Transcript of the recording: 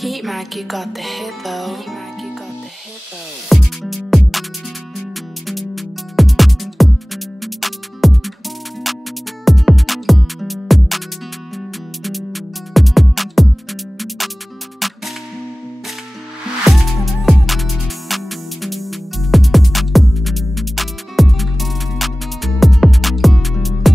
Heat Mac, you got the hit though.